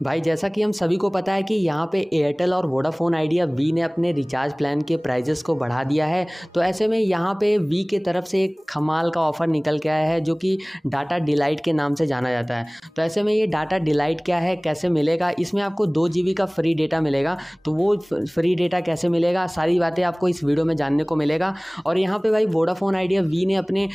भाई, जैसा कि हम सभी को पता है कि यहाँ पे एयरटेल और वोडाफोन आइडिया वी ने अपने रिचार्ज प्लान के प्राइजेस को बढ़ा दिया है। तो ऐसे में यहाँ पे वी के तरफ़ से एक खमाल का ऑफ़र निकल के आया है, जो कि डाटा डिलाइट के नाम से जाना जाता है। तो ऐसे में ये डाटा डिलाइट क्या है, कैसे मिलेगा? इसमें आपको दो जी का फ्री डेटा मिलेगा। तो वो फ्री डेटा कैसे मिलेगा? सारी बातें आपको इस वीडियो में जानने को मिलेगा। और यहाँ पर भाई वोडाफोन आइडिया वी ने अपने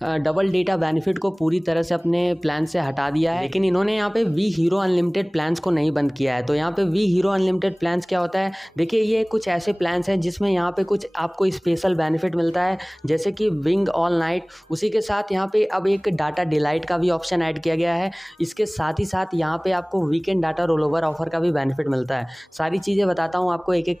डबल डेटा बेनिफिट को पूरी तरह से अपने प्लान से हटा दिया है। लेकिन इन्होंने यहाँ पर वी हीरो अनलिमिटेड प्लान्स को नहीं बंद किया है। तो यहाँ पे वी हीरो अनलिमिटेड प्लान्स क्या होता है? देखिए, ये कुछ ऐसे प्लान्स हैं जिसमें यहाँ पे कुछ आपको स्पेशल बेनिफिट मिलता है। जैसे कि विंग ऑल नाइट उसी के साथ यहाँ पे अब एक डाटा डिलाइट का भी ऑप्शन ऐड किया गया है। इसके साथ ही साथ यहाँ पे आपको weekend data roll over offer का भी बेनिफिट मिलता है। सारी चीज़ें बताता हूँ आपको एक एक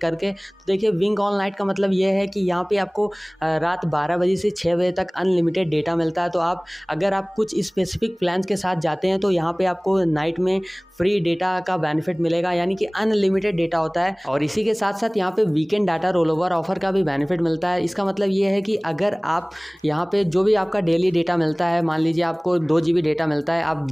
करके। तो देखिए विंग ऑल नाइट का मतलब ये है कि यहाँ पे आपको रात बारह बजे से छः बजे तक अनलिमिटेड डेटा मिलता है। तो आप, अगर आप कुछ स्पेसिफिक प्लान्स के साथ जाते हैं तो यहाँ पे आपको नाइट में फ्री डेटा का बेनिफिट मिलेगा, यानी कि अनलिमिटेड डेटा होता है। और इसी के साथ साथ यहाँ पे weekend data roll over offer का भी बेनिफिट मिलता है। इसका मतलब ये है कि अगर आप यहाँ पे जो भी आपका डेली डेटा मिलता है, मान लीजिए आपको दो जी डेटा मिलता है, आप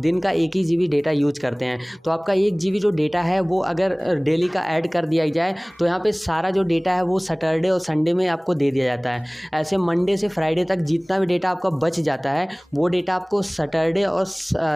दिन का एक ही जी डेटा यूज़ करते हैं तो आपका एक जी जो डेटा है, वो अगर डेली का ऐड कर दिया जाए तो यहाँ पर सारा जो डेटा है, वो सैटरडे और संडे में आपको दे दिया जाता है। ऐसे मंडे से फ्राइडे तक जितना भी डेटा आपका बच जाता है, वो डेटा आपको सैटरडे और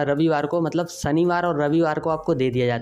रविवार को मतलब शनिवार और रविवार को आपको दे दिया जाता है।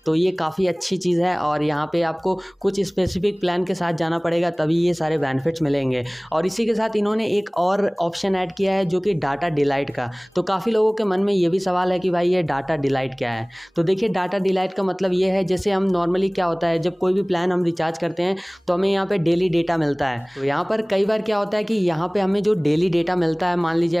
तो ये काफ़ी अच्छी चीज़ है और यहाँ पे आपको कुछ स्पेसिफिक प्लान के साथ जाना पड़ेगा, तभी ये सारे बेनिफिट्स मिलेंगे। और इसी के साथ इन्होंने एक और ऑप्शन ऐड किया है जो कि डाटा डिलाइट का। तो काफ़ी लोगों के मन में ये भी सवाल है कि भाई ये डाटा डिलाइट क्या है? तो देखिए डाटा डिलाइट का मतलब ये है, जैसे हम नॉर्मली क्या होता है, जब कोई भी प्लान हम रिचार्ज करते हैं तो हमें यहाँ पर डेली डेटा मिलता है। तो यहाँ पर कई बार क्या होता है कि यहाँ पर हमें जो डेली डेटा मिलता है, मान लीजिए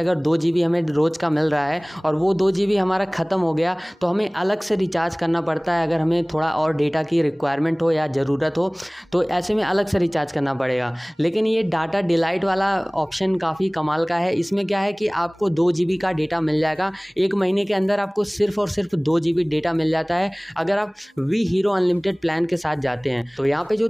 अगर दो हमें रोज़ का मिल रहा है और वो दो हमारा ख़त्म हो गया तो हमें अलग से रिचार्ज करना पड़ता है, अगर हमें थोड़ा और डेटा की रिक्वायरमेंट हो या ज़रूरत हो तो ऐसे में अलग से रिचार्ज करना पड़ेगा। लेकिन ये डाटा डिलाइट वाला ऑप्शन काफ़ी कमाल का है। इसमें क्या है कि आपको दो जी का डेटा मिल जाएगा। एक महीने के अंदर आपको सिर्फ़ और सिर्फ़ दो जी डेटा मिल जाता है, अगर आप वी हीरो अनलिमिटेड प्लान के साथ जाते हैं। तो यहाँ पे जो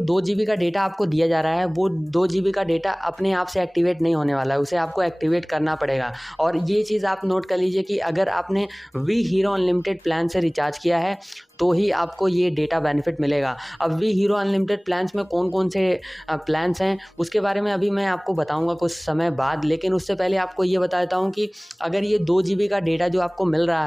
दो जी का डेटा आपको दिया जा रहा है, वो दो जी का डेटा अपने आप से एक्टिवेट नहीं होने वाला है, उसे आपको एक्टिवेट करना पड़ेगा। और ये चीज़ आप नोट कर लीजिए कि अगर आपने वी हीरो अनलिमिटेड प्लान से रिचार्ज किया है तो ही आपको ये डेटा बेनिफिट मिलेगा। अब वी हीरो अनलिमिटेड प्लान्स में कौन कौन से प्लान्स हैं, उसके बारे में अभी मैं आपको बताऊँगा कुछ समय बाद, लेकिन उससे पहले आपको ये बता देता हूँ कि अगर ये दो जीबी का डेटा जो आपको मिल रहा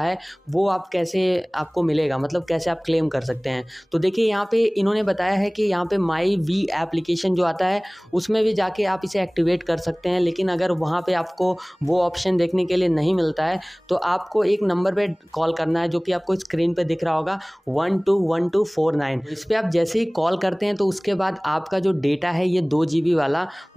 है, वो आप कैसे आपको मिलेगा? मतलब कैसे आप क्लेम कर सकते हैं? तो देखिए, यहाँ पे इन्होंने बताया है कि यहाँ पे माई वी एप्लीकेशन जो आता है, उसमें भी जाके आप इसे एक्टिवेट कर सकते हैं, लेकिन अगर वहाँ पे आपको वो ऑप्शन देखने के लिए नहीं मिलता है तो आपको एक नंबर पे कॉल करना है, जो कि आपको स्क्रीन पे दिख रहा होगा। One two one two four nine. इस पर आप जैसे ही कॉल करते हैं तो उसके बाद आपका जो डेटा है, ये दो जी वाला,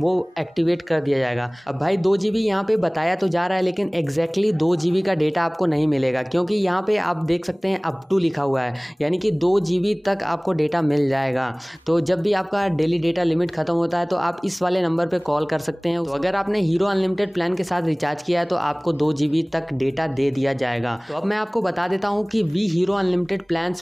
वो एक्टिवेट कर दिया जाएगा। अब भाई, दो जी बी यहाँ पे बताया तो जा रहा है, लेकिन एग्जैक्टली दो जी का डेटा आपको नहीं मिलेगा, क्योंकि यहाँ पे आप देख सकते हैं अप टू लिखा हुआ है। यानी कि दो जी तक आपको डेटा मिल जाएगा। तो जब भी आपका डेली डेटा लिमिट खत्म होता है तो आप इस वाले नंबर पर कॉल कर सकते हैं। तो अगर आपने हीरो अनलिमिटेड प्लान के साथ रिचार्ज किया है तो आपको दो जी तक डेटा दे दिया जाएगा। तो अब मैं आपको बता देता हूँ कि वी हीरो अनलिमिटेड प्लान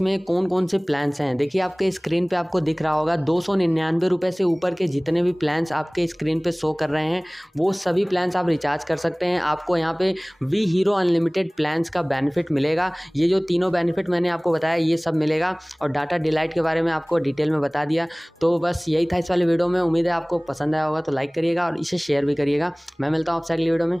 में कौन कौन से प्लान्स हैं? देखिए, आपके स्क्रीन पे आपको दिख रहा होगा, दो सौ निन्यानवे रुपये से ऊपर के जितने भी प्लान्स आपके स्क्रीन पे शो कर रहे हैं, वो सभी प्लान्स आप रिचार्ज कर सकते हैं। आपको यहाँ पे वी हीरो अनलिमिटेड प्लान्स का बेनिफिट मिलेगा। ये जो तीनों बेनिफिट मैंने आपको बताया, ये सब मिलेगा। और डाटा डिलाइट के बारे में आपको डिटेल में बता दिया। तो बस यही था इस वाले वीडियो में। उम्मीद है आपको पसंद आया होगा तो लाइक करिएगा और इसे शेयर भी करिएगा। मैं मिलता हूँ आपसे अगली वीडियो में।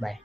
बाय